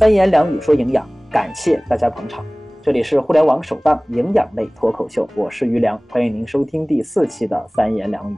三言两语说营养，感谢大家捧场。这里是互联网首档营养类脱口秀，我是于良，欢迎您收听第四期的三言两语。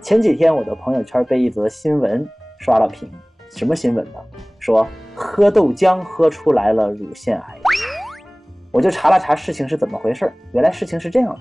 前几天我的朋友圈被一则新闻刷了屏，什么新闻呢？说喝豆浆喝出来了乳腺癌。我就查了查事情是怎么回事，原来事情是这样的：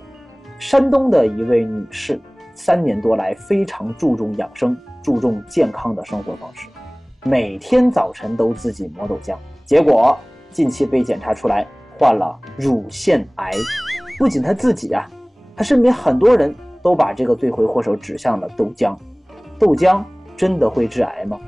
山东的一位女士，三年多来非常注重养生，注重健康的生活方式，每天早晨都自己磨豆浆，结果近期被检查出来。患了乳腺癌，不仅他自己啊，他身边很多人都把这个罪魁祸首指向了豆浆。豆浆真的会致癌吗？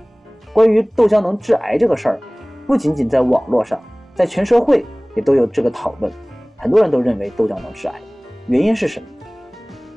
关于豆浆能致癌这个事儿，不仅仅在网络上，在全社会也都有这个讨论。很多人都认为豆浆能致癌，原因是什么？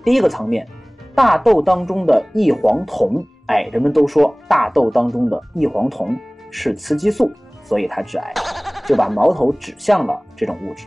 第一个层面，大豆当中的异黄酮，哎，人们都说大豆当中的异黄酮是雌激素，所以它致癌。就把矛头指向了这种物质。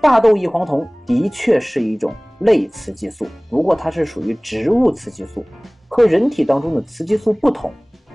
大豆异黄酮的确是一种类雌激素，不过它是属于植物雌激素，和人体当中的雌激素不同，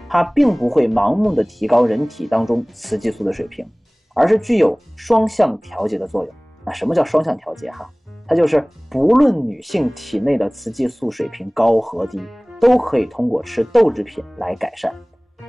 它并不会盲目的提高人体当中雌激素的水平，而是具有双向调节的作用。那什么叫双向调节？哈，它就是不论女性体内的雌激素水平高和低，都可以通过吃豆制品来改善。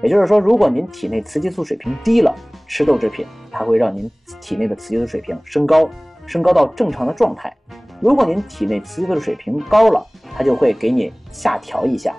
也就是说，如果您体内雌激素水平低了，吃豆制品。它会让您体内的雌激素水平升高，升高到正常的状态。如果您体内雌激素水平高了，它就会给你下调一下，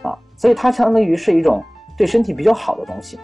啊，所以它相当于是一种对身体比较好的东西。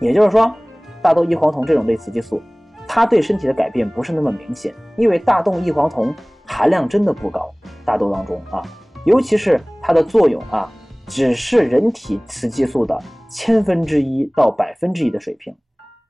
也就是说，大豆异黄酮这种类雌激素，它对身体的改变不是那么明显，因为大豆异黄酮含量真的不高，大豆当中啊，尤其是它的作用啊，只是人体雌激素的千分之一到百分之一的水平。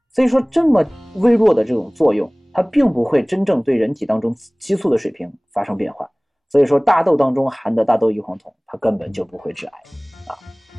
所以说，这么微弱的这种作用，它并不会真正对人体当中激素的水平发生变化。所以说，大豆当中含的大豆异黄酮，它根本就不会致癌啊。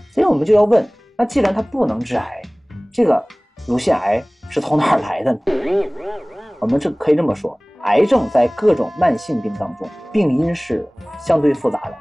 所以我们就要问，那既然它不能致癌，这个乳腺癌是从哪儿来的呢？我们这可以这么说，癌症在各种慢性病当中，病因是相对复杂的，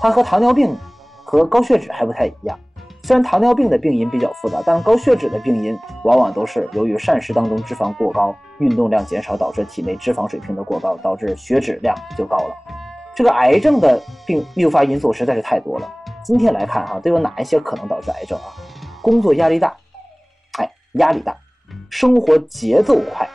它和糖尿病和高血脂还不太一样。虽然糖尿病的病因比较复杂，但高血脂的病因往往都是由于膳食当中脂肪过高、运动量减少导致体内脂肪水平的过高，导致血脂量就高了。这个癌症的病诱发因素实在是太多了。今天来看哈，都有哪一些可能导致癌症啊？工作压力大，哎，压力大，生活节奏快，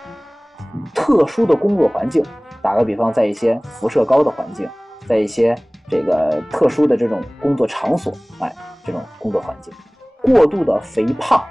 特殊的工作环境，打个比方，在一些辐射高的环境，在一些这个特殊的这种工作场所，哎。这种工作环境，过度的肥胖，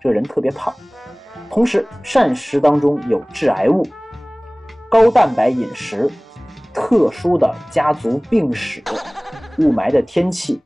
这个人特别胖，同时膳食当中有致癌物，高蛋白饮食，特殊的家族病史，雾霾的天气，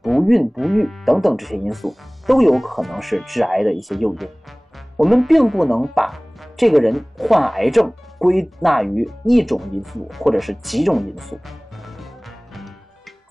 不孕不育等等这些因素，都有可能是致癌的一些诱因。我们并不能把这个人患癌症归纳于一种因素或者是几种因素。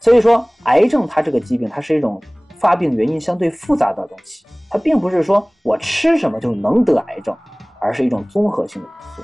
所以说，癌症它这个疾病，它是一种发病原因相对复杂的东西，它并不是说我吃什么就能得癌症，而是一种综合性的因素。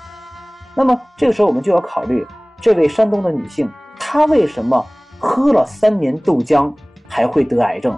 那么这个时候，我们就要考虑这位山东的女性，她为什么喝了三年豆浆还会得癌症？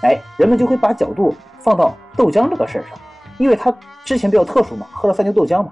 哎，人们就会把角度放到豆浆这个事儿上，因为她之前比较特殊嘛，喝了三年豆浆嘛，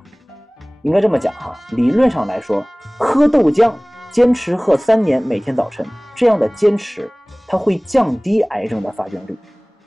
应该这么讲哈。理论上来说，喝豆浆。坚持喝三年，每天早晨这样的坚持，它会降低癌症的发病率。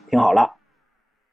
听好了，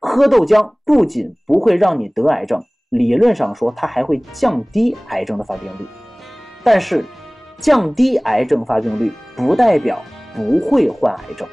喝豆浆不仅不会让你得癌症，理论上说它还会降低癌症的发病率。但是，降低癌症发病率不代表不会患癌症。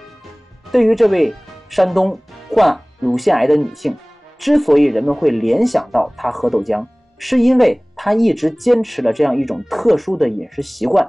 对于这位山东患乳腺癌的女性，之所以人们会联想到她喝豆浆，是因为她一直坚持了这样一种特殊的饮食习惯。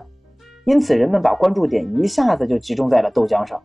因此，人们把关注点一下子就集中在了豆浆上，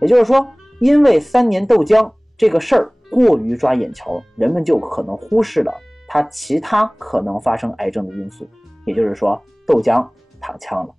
也就是说，因为三年豆浆这个事儿过于抓眼球，人们就可能忽视了它其他可能发生癌症的因素。也就是说，豆浆躺枪了。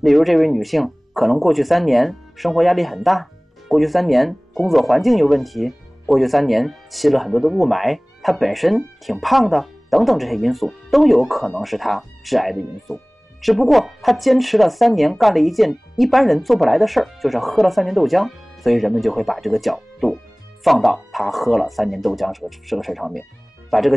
例如，这位女性可能过去三年生活压力很大，过去三年工作环境有问题，过去三年吸了很多的雾霾，她本身挺胖的，等等这些因素都有可能是她致癌的因素。只不过他坚持了三年，干了一件一般人做不来的事儿，就是喝了三年豆浆，所以人们就会把这个角度放到他喝了三年豆浆这个这个事儿上面，把这个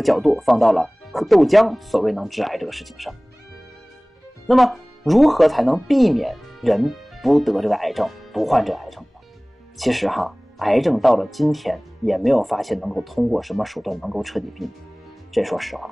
角度放到了喝豆浆所谓能致癌这个事情上。那么，如何才能避免人不得这个癌症，不患这个癌症呢？其实哈，癌症到了今天也没有发现能够通过什么手段能够彻底避免。这说实话，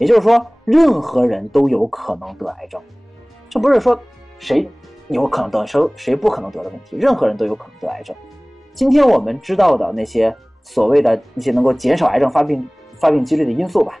也就是说，任何人都有可能得癌症，这不是说谁有可能得谁谁不可能得的问题，任何人都有可能得癌症。今天我们知道的那些所谓的一些能够减少癌症发病发病几率的因素吧，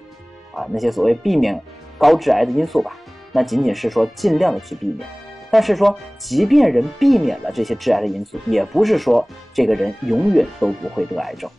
啊，那些所谓避免高致癌的因素吧。那仅仅是说尽量的去避免，但是说即便人避免了这些致癌的因素，也不是说这个人永远都不会得癌症。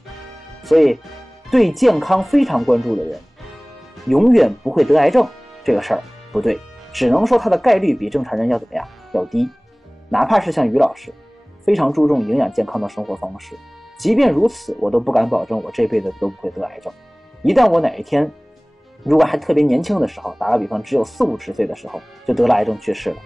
所以，对健康非常关注的人，永远不会得癌症这个事儿不对，只能说他的概率比正常人要怎么样要低。哪怕是像于老师，非常注重营养健康的生活方式，即便如此，我都不敢保证我这辈子都不会得癌症。一旦我哪一天，如果还特别年轻的时候，打个比方，只有四五十岁的时候就得了癌症去世了，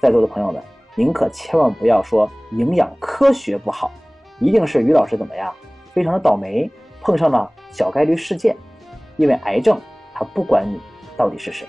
在座的朋友们，您可千万不要说营养科学不好，一定是于老师怎么样，非常的倒霉，碰上了小概率事件，因为癌症他不管你到底是谁，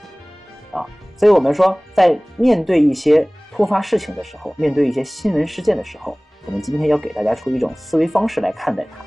啊，所以我们说在面对一些突发事情的时候，面对一些新闻事件的时候，我们今天要给大家出一种思维方式来看待它。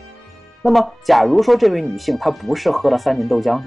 那么，假如说这位女性她不是喝了三年豆浆。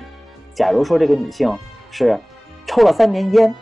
假如说这个女性是抽了三年烟，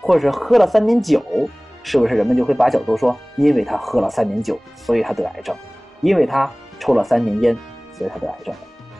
或者是喝了三年酒，是不是人们就会把角度说，因为她喝了三年酒，所以她得癌症；因为她抽了三年烟，所以她得癌症。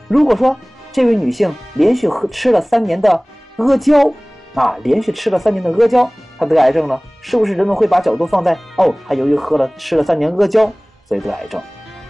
如果说这位女性连续喝吃了三年的阿胶，啊，连续吃了三年的阿胶，她得癌症了，是不是人们会把角度放在哦，她由于喝了吃了三年阿胶，所以得癌症；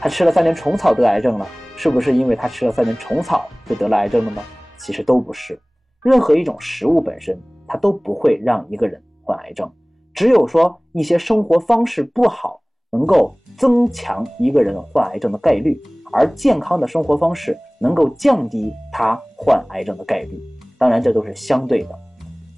她吃了三年虫草得癌症了，是不是因为她吃了三年虫草就得了癌症了呢？其实都不是，任何一种食物本身，它都不会让一个人患癌症。只有说一些生活方式不好，能够增强一个人患癌症的概率，而健康的生活方式能够降低他患癌症的概率。当然，这都是相对的。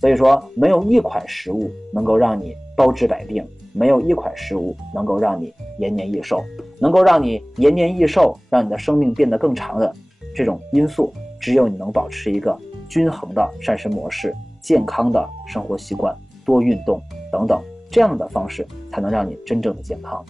所以说，没有一款食物能够让你包治百病，没有一款食物能够让你延年益寿，能够让你延年益寿，让你的生命变得更长的这种因素。只有你能保持一个均衡的膳食模式、健康的生活习惯、多运动等等这样的方式，才能让你真正的健康。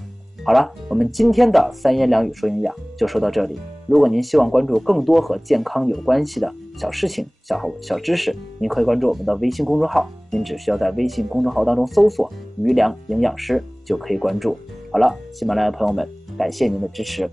好了，我们今天的三言两语说营养就说到这里。如果您希望关注更多和健康有关系的小事情、小小知识，您可以关注我们的微信公众号。您只需要在微信公众号当中搜索“余粮营养师”就可以关注。好了，喜马拉雅朋友们，感谢您的支持，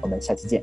我们下期见。